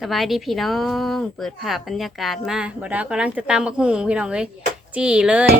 สบายดีพี่น้อง เปิดภาพบรรยากาศมาบดาวกำลังจะตามบักหุงพี่น้องเลยจี้เลย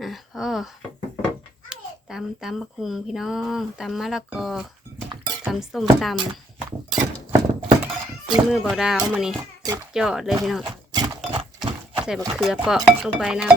อะพ่อตำตำบักหุงพี่น้องตำมะละกอตำส้มตำซีมือบดาวมานี่สุดยอดเลยพี่น้องใส่บักเขือเปาะลงไปนำ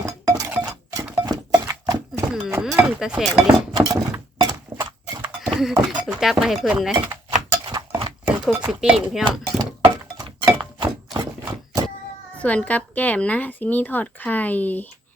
อื้อหือตะแสบดิถูกจับมาให้เพิ่นเลย เป็นคุกสิปีนพี่น้องส่วนกับแก้มนะสิมีทอดไข่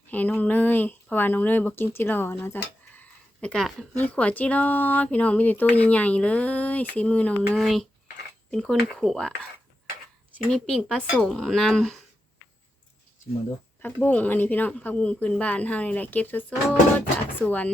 ให้น้องเนยเพราะว่าน้องเนยบอกกินจิรอเนาะจ้ะแล้วก็มีขวดจิรอพี่น้องมีแต่ตัวใหญ่ๆเลยสีมือน้องเนยเป็นคนขวสิมีปิ้งปลาสมนชิมมึงดูำผักบุ้งอันนี้พี่น้องผักบุ้งพื้นบ้านเฮานี่แหละเก็บสดๆจากสวน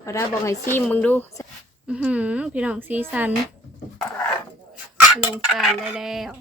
พอได้บอกให้ชิมมึงดู อือหือพี่น้องซีซัน ลงจานได้แล้ว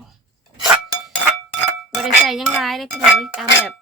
บริใส่หยังร้ายเลยพี่น้องเอ้ยตามแบบ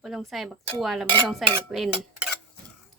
บ่ต้องใส่บักทัวแล้วบ่ต้องใส่บักเล่น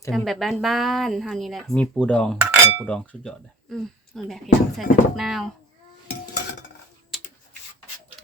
จะตามมีแบบบ้านๆเท่านี้แหละ มีปูดองใส่ปูดองสุดยอดเลยอืมนี่แหละพี่น้องใส่แต่บักนาว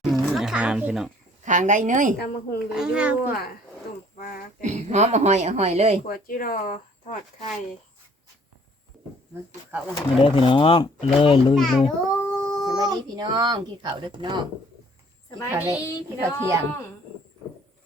อืมอาหารพี่น้องทางได้เนยตามมะฮุงด้วยยั่วต้มปลาแกงหอมหอยหอยเลยขัวจิรอทอดไข่ มันกินข้าวแล้วนี่เด้อพี่น้องเลยลุยเลยสวัสดีพี่น้องกินข้าวเด้อพี่น้องสบายดีพี่น้องข้าวเที่ยง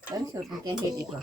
เริ่มสุดมันแกงเห็ดอีกว่า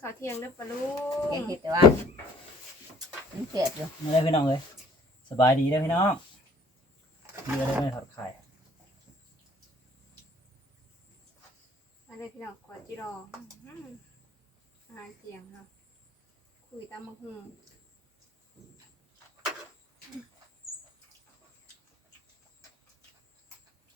ข้าวเที่ยงเด้อปลาลูแกกงเห็ดแต่ว่ามันเผ็ดอยู่นี่เด้อพี่น้องเลยสบายดีเด้อพี่น้องเรือได้ไหมทอดไข่มาเลยพี่น้องขัวจิรออื้อหืออาหารเที่ยงเนาะคุยตามมะฮุง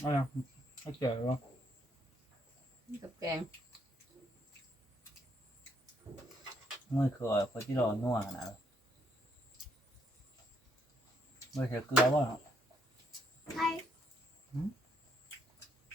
เอาล่ะให้เกี่ยวกับกับแกงมือคือคนที่รอนัวขนาดนั้นมือเสียเกลือบ่เนาะใช่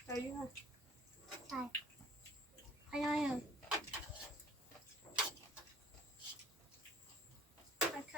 ไปอยู่ค่ะอร่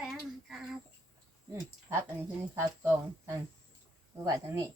อยอะไม่เคยอาหารกาบอืมพักอันนี้คือข้าวตองทางมือไหวทางนี้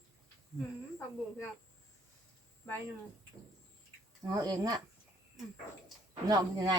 อืมผักบุ้งพี่น้องใบหนึ่งงอเองอะน้องเป็นยังไง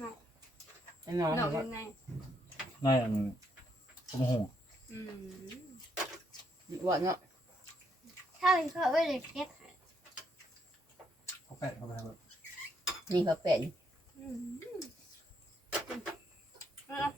น้องเป็นน้องดอกยังไงง่ายอันโอ้โหอืมว่าเนาะใช่เขาไม่ได้เช็คเขาแปะเข้าไปแบบนี่เขาเป็นอืมเอา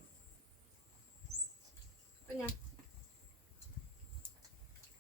เป็นยัง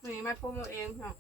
นี่ไม่พูดมาเองค่ะ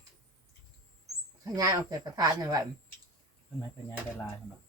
ขยายออกจากกระทานหน่อยว่าเป็นไหมเป็นไงได้ลายครับ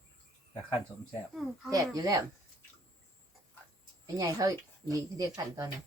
แต่ขั้นสมแซ่บอืมเขาแซ่บอยู่แล้วเป็นไงเขาอีกที่เรียกขันตอนนี้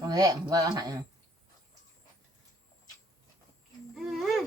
ตรงแรกว่าอาหารอืม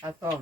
ข้าวต้ม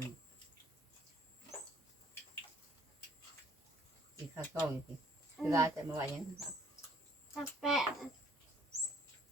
อีกข้าวต้มอีกทีเวลาจะมาไหวยังครับ จับแปะ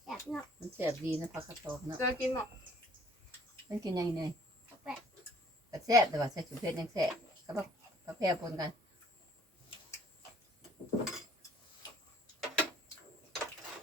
จับเนาะมันเสียบดีนะพักข้าวต้มเนาะจะกินหรอมันกินยังไงจับแปะกระแซ่บแต่ว่าใส่ชุดเพชรยังแซ่บกับกาแฟปนกัน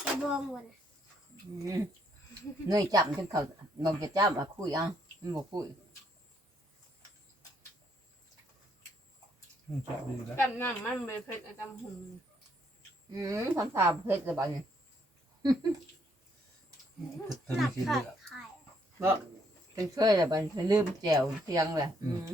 จะบวมหมดอืมเนยจับจนเขานมจะจับมาคุยเอะมันบอกคุยอืมแซ่บดีแล้ว กันน้ำมันเบยเผ็ดไอ้ตำหุง อืมทำสาบเพชรจะบอกเนี่ยเธอหนัมีกสีขาเลืดอกไข่เป็นเคยแต่บันเป็นลืมแจวเสียงเลยอืม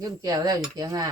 ลืมแจวแล้วอยู่เสียงอะ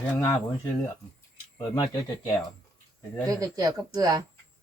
เรียงง่ายผมชื่อเลือก เปิดมาเจอจะแจ่วจะได้เจอแต่แจวกับเกลือ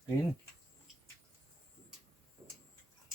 กิน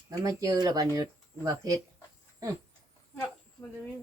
มันมาเจอแล้วบันนี้ว่าเพชรมันจะมี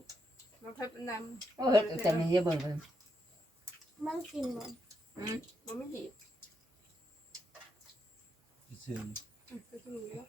มันเผ็ดเป็นน้โอ้เฮ็ดแต่ไม่เยอะเบิ่งเลย มันกินหมดอืมำมันไม่ดีซื้ออืมไปกินหมูแล้ว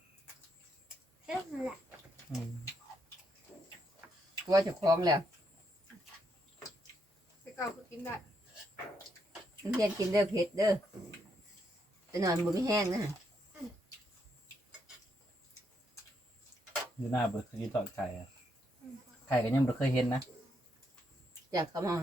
เช็คนั่นแหละอืมตัวเจะคล้าของแล้วไปเก่าก็กินได้เพียนกินเด้อเพชรเด้อจะนอนบุไม่แห้งนะอยู่หน้าเบิร์ดคือทอดไข่อะไข่ก็ยังไม่เคยเห็นนะจากเขามา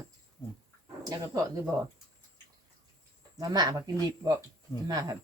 อืมจากกระเพาะหรือบ่มาม่ามากินดิบบ่มาม่าครับ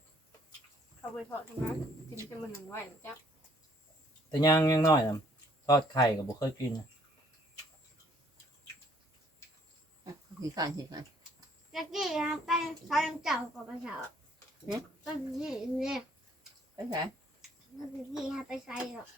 เขาไปทอดทำไมกินจะมันหนึ่งไหวหรือจ๊ะแต่ย่างยังน้อยนะทอดไข่กับบุเคยกินนะคือการสิครับตะกี้ทำไปใช้น้ำเจ้ากับไปเช้าตะกี้เนี่ยไปใช่ตะกี้ทำไปใช้หรอก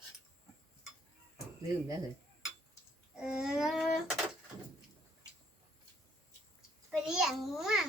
ลืมแล้วเลยเออไปเลี้ยงมัน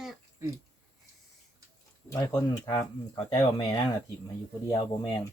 หลายคนถามอืมเข้าใจว่าแม่นั่งน่ะถิ่มให้อยู่คนเดียวบ่แม่น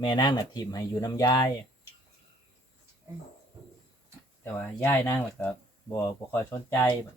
แม่นั่งน่ะถิ่มให้อยู่น้ำยายแต่ว่ายายนั่งแล้วก็บ่บ่ค่อยสนใจแบบ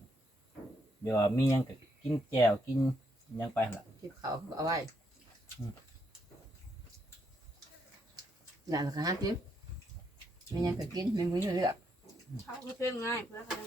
เดี๋ยวามีหยังก็กินแก้วกินหยังไปหั่นล่ะ ที่เขาเอาไว้อืมอย่างละห้าสิบไม่ยังก็กินไม่มีเลือกเขาไม่เชื่อง่ายเพื่อเขา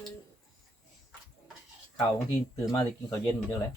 ข้าวบางทีตื่นมาจะกินข้าวเย็นเด้อแหละ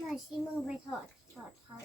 หน่อยชิมึงไปถอดถอดไข่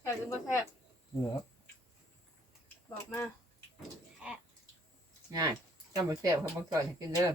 แซ่บหรือไม่แซ่บเนื้อบอกมาง่ายจำไปเสียบเขาบอกก่อนให้กินเด้อ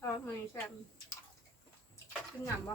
เอาไม่แซ่บกินหนำบ่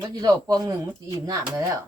มันจะโลกปองหนึ่งมันจะอิ่มน้ำแล้ว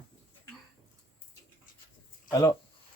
ไปโล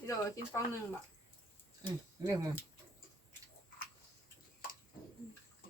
ดพี่โดกินฟองหนึ่งบ่อืมเรื่องมัน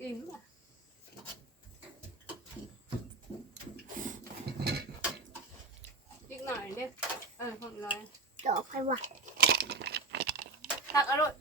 อิ่มบ่อีกหน่อยเด้อเออคนร้อยดอกไข่วะตักอร่อย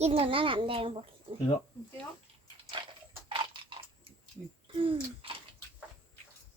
กินหนูน้ำหนามแดงบอกคือโลดเจ้า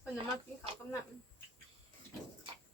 คนจะมากินเขาวกำนัง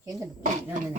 เห็นแต่บุกี้นั่นนี่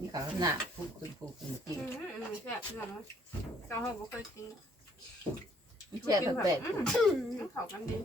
นี่เขาหน้าผูกขึ้นผูกขึ้นบุกี้อืมอืมแซ่บขนาดนั้นเจ้าเขาบ่เคยกินมันแช่แบบแบบอืมมันเขากันดี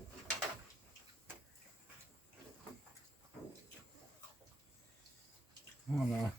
อืมนะ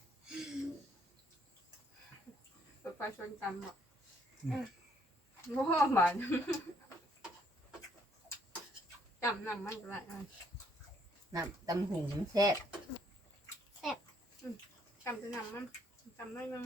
เปิดไฟชนกันบ่โอ้โหบานจำนำมันก็ได้อะน้ำตำหุงมันแช่ จำจะนำมันจำได้มั้ง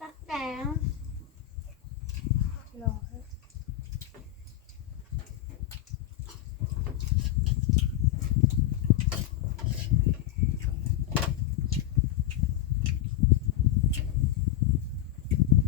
ตักแดงรอ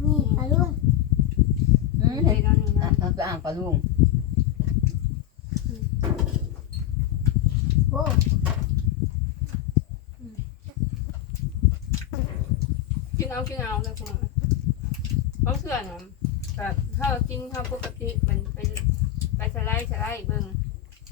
นี่ปลาลุงอืมเฮ้เห็ยนตอนนี้อะนะเอาไปอ่างปลาลุง โอ้ กินเอากินเลยคุณเขาเสื่อนะแบบถ้าเรากินข้าวปกติมันไปไปสไลด์สไลด์เบิ้ง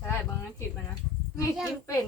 สไลด์เบิ้งน้ำจิบมันนะนี่กินเป็น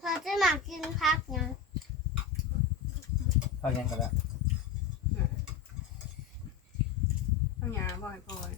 เธอจะมากินพักยังข้าวยังก็ได้ข้าวหยาบ่อยพอย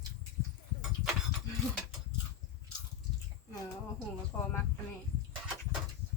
เออโอ้โหพอมักอันนี้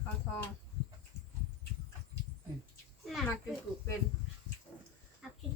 ข้าวทองมามักกินปลูกเป็น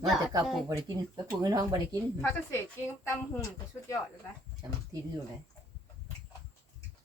มันจะกระปุกบริกินกระปุกเงินทองบริกินพักเกษตรกินตำหุ่งจะชุดยอดเลยนะจำทิ้นอยู่เลย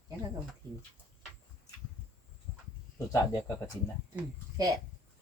แค่นั้นก็ทิ้นรสชาติเดียวกับกระถินนะแช่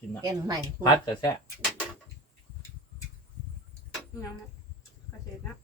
กินนะแก้หน่อไม้พัดกับแซ่บยังนะเกษตรนะ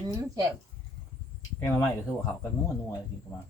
อืมแช่แกงมาใหม่ก็คือว่าเขากันนัวนัวกินกันมา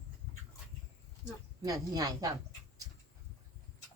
งานที่ใหญ่จัง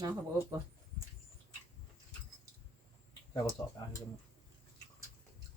น้องเขาบอกว่า แล้วก็สอบเอาที่กัน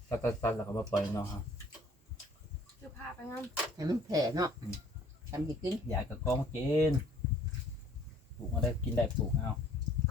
ตัดตัดตัดแล้วก็มาปล่อยเนาะฮะซื้อผ้าไปงั้นให้มันแผ่เนาะทำให้กินอยากกับกองกินปลูกมาได้กินได้ปลูกเอา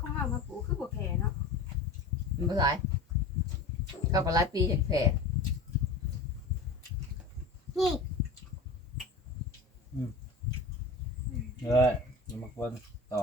ข้าวหามาปลูกคือบัวแผ่เนาะมันไม่หลายเข้าไปหลายปีจากแผ่นี่เลยยังมากวนต่อ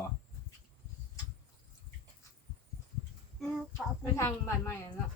อืมขอ ไปทางบ้านใหม่อะเนาะ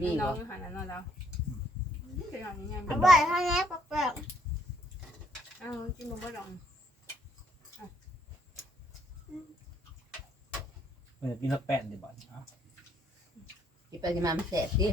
นี่น้ก็องอยู่หันนั้นเนาะเราเป็นอย่างนี้ไงเอาไว้ข้างนี้ก็แปลกอ้าวจิ้มลงไปลองมันจะกินละแป้นดีบ่อยเอาที่ไปที่มามันแสบสิ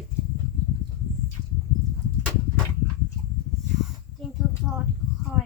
กินทุกทอดคอย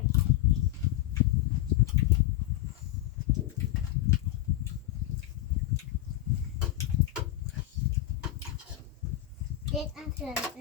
เด็กอัน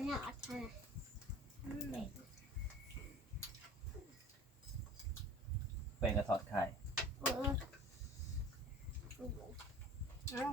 เถื่อนเนี่ยอัดทานเป็นกระถอดไข่เออเอ้า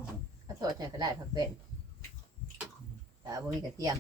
ข้าวโพดเนี่ยก็ได้ผักเป็นแต่บ่มีกระเทียม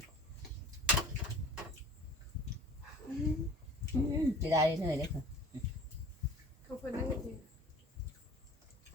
ไม่ได้เลยเด้อค่ะทุกคนนั่งกิน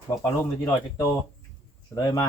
บอกปลาลุ่มไปที่รอยจักโตเสเลยมา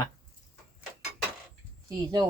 สี่โซ่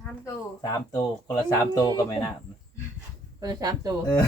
สามตัวสามโตคนละสามโตก็ไม่น่าคนละสามโซ่เออ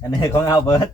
อันนี้ของเอาเบิร์ด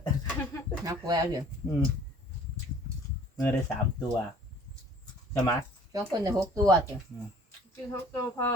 นักแววเดี๋ยวอืมเมื่อได้สามตัวใช่ไหมสองคนได้หกตัวจ้ะกินทุกตัวพ่อ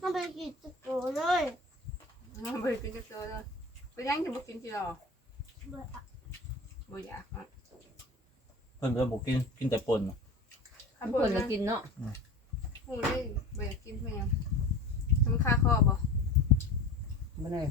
มันเป็นกิจกรรมเลยเอาไปกินจะเจอเลยไปย่างจะบุกินจีรอเบื่อบ่อยากอะเพิ่นก็บอกกินกินแต่ปนข้าทุวกโพคดนก็นะกินเนาะ พูดได้บ่อยากกินเพื่อนยังทำค่าข้อบ่มาเลย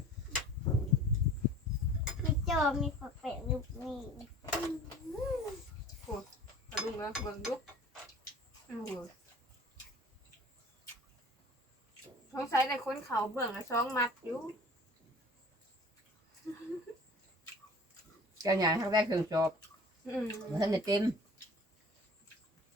มีจอมีฝักแปะลูกนี่กระดุมแล้วเบิ่งดุกโอ้โหสงสัยในคนเขาเบิ่งละสองมัดอยู่เจ้าใหญ่ทั้งแรกเครื่องจอบอืม มันท่านจะเต็ม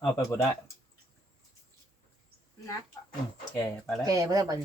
เอาไปบ่ได้ นักอืมแก่ไปแล้วแก่ไปแล้วบัดน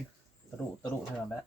ตะลุตะลุเท่านั้นแหละ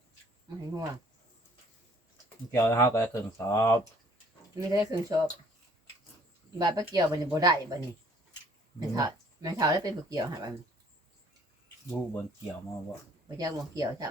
มาให้หัวเกี่ยวเฮาก็เครื่องสอบมีได้เครื่องจอบบาดไปเกี่ยวบัดนบ่ได้บัดนี้ไม่เท่าไม่เท่าแล้วเป็นผู้เกี่ยวหาบัดนบูบนเกี่ยวมาบ่บ่จักบ่เกี่ยวจ้ะ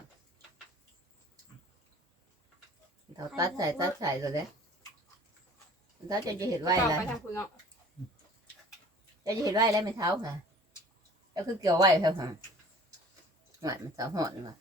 เท่าตัดใส่ตัดใส่ตัวเด้ถ้าจะจะเห็นไว้ต่อแล้วไปทางคุณเนาะจะจะเห็นไว้แล้วไม่เท้าค่ะ แล้วคือเกี่ยวไว้เท่าค่ะหน่อยมันสาวหอดมา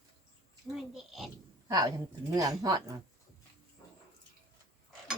มันเด็ดข้าวทำถึงเนื้อมันหอดมา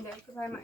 เดี๋ยวจะไปใหม่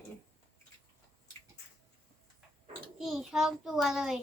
สี่ช่องตัวเลย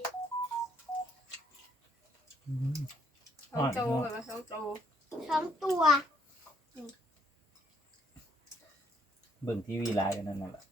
สองโจเหรอสองโจช่องตัวเบิ่งทีวีไลฟ์กันนั่นน่ะแหละ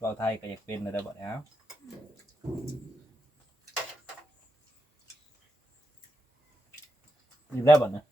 เราไทยก็อยากเป็นแต่บ่ได้เอา อยู่แล้วบ่นะ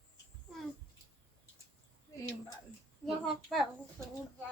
อิ่มบัดยังฝักแปะลูกนี่จ้ะ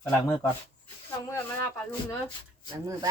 ไปล้างมือก่อนลองเมื่อมาลาปลาลุงเด้อล้างมือไป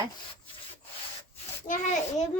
ยังให้อิ่ม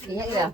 กินยังเดียว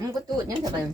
มันก็ตูดยังแต่มัน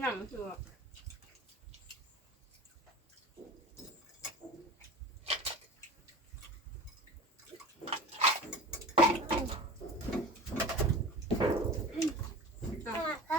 หนังมันคือ ฝั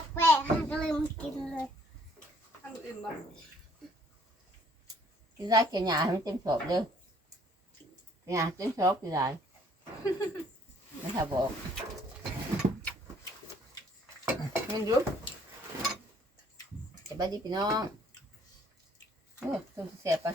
กแปะมันก็เลยมากินเลย ทั้งอิ่มบัด กินได้เกี่ยวหยาให้มันเต็มสอบเด้อหยาเต็มสอบกินได้ไม่ถ้าบอกมันยุบจะไปดีพี่น้องโอ้ต้องแซ่บปลา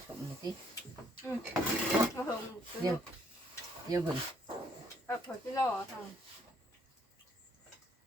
สมนี่สิมาถึงเดี๋ยวเบิ่งแบบพอที่รอทาง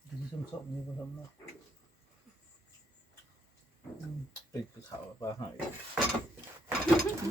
ดูส้มๆนี่บ่ส้มเนาะอืมเป็นคือเขาปลาหอย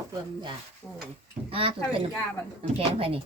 เพิ่มยาโอ้ยอ่าถูกถ้าเป็เป็นนยาบัดน้ำแข็งไปนี่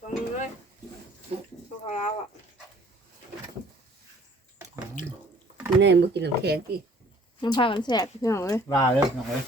ตรงนี้เลยพวกเราอะเน่ยบุกินน้ำแข็งที่น้ำพากันแสบพี่น้องเอ้ยว่าเริ่มน้องเอ้ย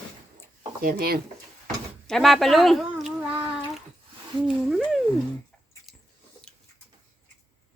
เสียงแห้งไปบ้านปลาลุงลุงลาอืม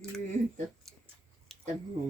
อืมตึ๊บตึ๊บหู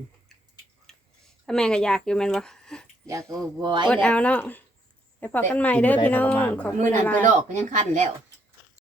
ถ้าแม่ก็อยากอยู่แม่นบ่อยากก็บไหวอดแล้เอาวเนาะ ไปพบกันใหม่เด้อพี่น้องขอบมืคุอณหนั้นไปลายลอกก็ยังคันแล้ว